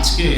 আজকে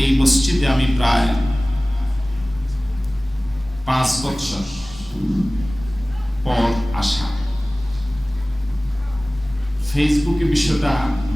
এই মসজিদে আমি প্রায় পাঁচ বছর পর আসা। ফেসবুকে বিষয়টা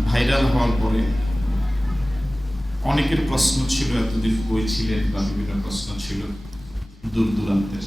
ভাইরাল হওয়ার পরে অনেকের প্রশ্ন ছিল, এতদিন বই ছিলেন বা বিভিন্ন প্রশ্ন ছিল দূর দূরান্তের।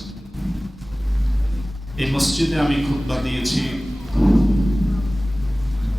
এই মসজিদে আমি খুতবা দিয়েছি।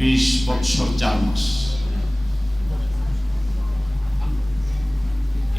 বিশ বৎসর চার মাস।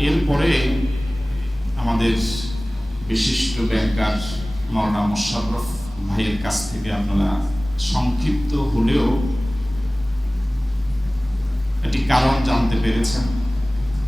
এরপরে আমাদের বিশিষ্ট ব্যাংকার মৌলানা মোশাররফ ভাইয়ের কাছ থেকে আপনারা সংক্ষিপ্ত হলেও একটি কারণ জানতে পেরেছেন।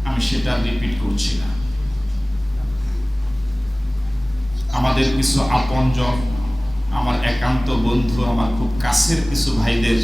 আমি সেটা রিপিট করছি না। আমাদের কিছু আপনজন আমার একান্ত বন্ধু, আমার খুব কাছের কিছু ভাইদের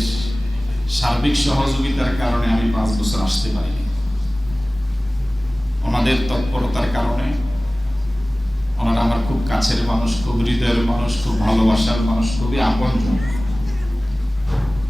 সার্বিক সহযোগিতার কারণে আমি পাঁচ বছর আসতে পারিনি। ওনাদের তৎপরতার কারণে ওনারা আমার খুব কাছের মানুষ, খুব হৃদয়ের মানুষ, খুব ভালোবাসার মানুষ, খুবই আপনজন।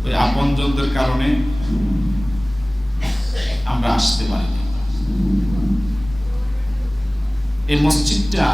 ওই আপনজনদের কারণে আমরা আসতে পারিনি। এই মসজিদটা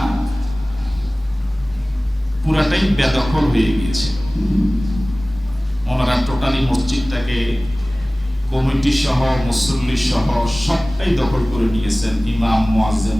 পুরাটাই বেদখল হয়ে গিয়েছে। ওনারা টোটালি মসজিদটাকে কমিটি সহ, মুসল্লি সহ সবটাই দখল করে নিয়েছেন ইমাম মোয়াজ্জেম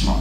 সহ।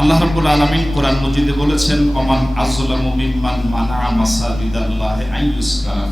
আল্লাহ রাব্বুল আলামিন কোরআন মজিদে বলেছেন, ওমান আযলামু মিম্মান মানা মাসাজিদাল্লাহি আইয়ুসকারা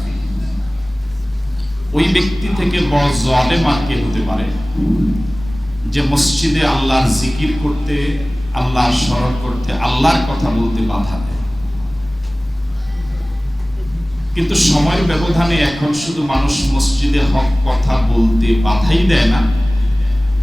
ওই ব্যক্তি থেকে বড় জালেম আর কে হতে পারে? যে মসজিদে আল্লাহর জিকির করতে, আল্লাহর স্মরণ করতে, আল্লাহর কথা বলতে বাধা দেয়। কিন্তু সময়ের ব্যবধানে এখন শুধু মানুষ মসজিদে হক কথা বলতে বাধাই দেয় না,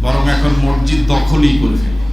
বরং এখন মসজিদ দখলই করে ফেলে।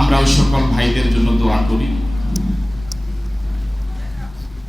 আমরা ওই সকল ভাইদের জন্য দোয়া করি।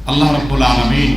আল্লাহ রাব্বুল আলামিন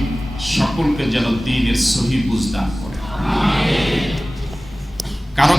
সকলকে যেন দিনের সহি বুঝদান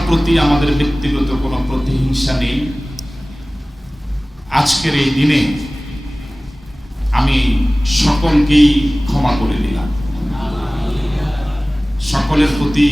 প্রতি আমাদের ব্যক্তিগত কোনো প্রতিহিংসা নেই। আজকের এই দিনে আমি সকলকেই ক্ষমা করে দিলাম। সকলের প্রতি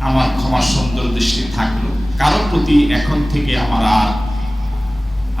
আমার ক্ষমা সুন্দর দৃষ্টি থাকল। কারও প্রতি এখন থেকে আমার আর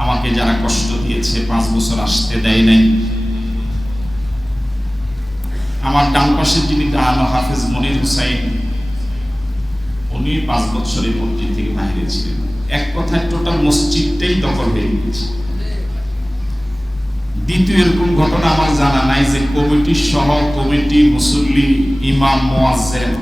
আমাকে যারা কষ্ট দিয়েছে, পাঁচ বছর আসতে দেয় নাই। আমার ডান পাশে যিনি হাফেজ মনির হুসাইন উনি পাঁচ বছরে মসজিদ থেকে বাইরে ছিলেন। এক কথায় টোটাল মসজিদটাই দখল হয়ে গিয়েছে। দ্বিতীয় এরকম ঘটনা আমার জানা নাই যে কমিটি সহ কমিটি, মুসল্লি, ইমাম মোয়াজ্জেম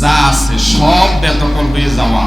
যা আছে সব বেদখল হয়ে যাওয়া,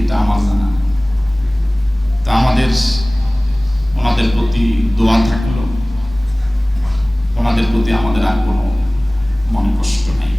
এটা আমার জানা। তো আমাদের, ওনাদের প্রতি দোয়া থাকল। ওনাদের প্রতি আমাদের আর কোনো মনে কষ্ট নাই।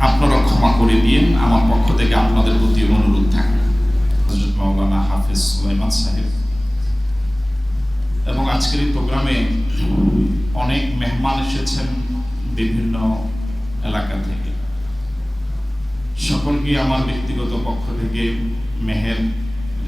আপনারা ক্ষমা করে দিন আমার পক্ষ থেকে আপনাদের প্রতি অনুরোধ থাকবে। মাওলানা হাফেজ সুলাইমান সাহেব। এবং আজকের এই প্রোগ্রামে অনেক মেহমান এসেছেন বিভিন্ন এলাকা থেকে। সকলকে আমার ব্যক্তিগত পক্ষ থেকে মেহের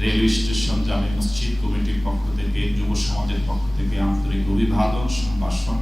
রেলওয়ে স্টেশন জামে মসজিদ কমিটির পক্ষ থেকে, যুব সমাজের পক্ষ থেকে আন্তরিক অভিবাদন, সম্ভাষণ,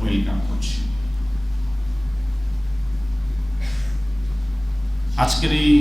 ওয়েলকাম করছি। আজকের এই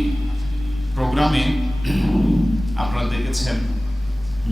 প্রোগ্রামে আপনারা দেখেছেন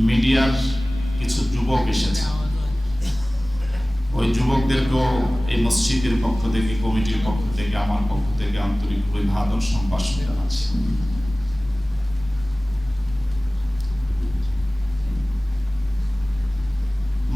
মিডিয়ার কিছু যুবক এসেছে। ওই যুবকদেরকেও এই মসজিদের পক্ষ থেকে, কমিটির পক্ষ থেকে, আমার পক্ষ থেকে আন্তরিক অভিবাদন, সম্ভাষণ জানাচ্ছি।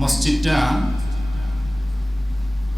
মসজিদটা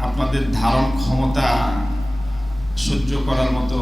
আপনাদের ধারণ ক্ষমতা সহ্য করার মতো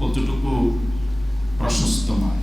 কতটুকু প্রশস্ত নয়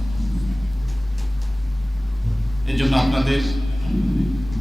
এই জন্য আপনাদের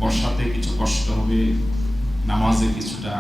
বর্ষাতে কিছু কষ্ট হবে, নামাজে কিছুটা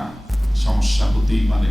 সমস্যা হতেই পারে,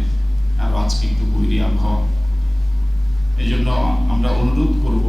আর আজকে একটু বৈরি আবহাওয়া। এই জন্য আমরা অনুরোধ করব,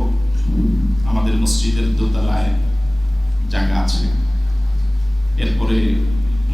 আমাদের মসজিদের দোতলায় জায়গা আছে। এরপরে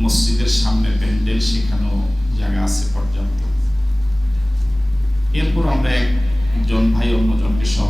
মসজিদের সামনে প্যান্ডেল, সেখানেও জায়গা আছে পর্যাপ্ত। এরপর আমরা একজন ভাই অন্যজনকে সহযোগিতা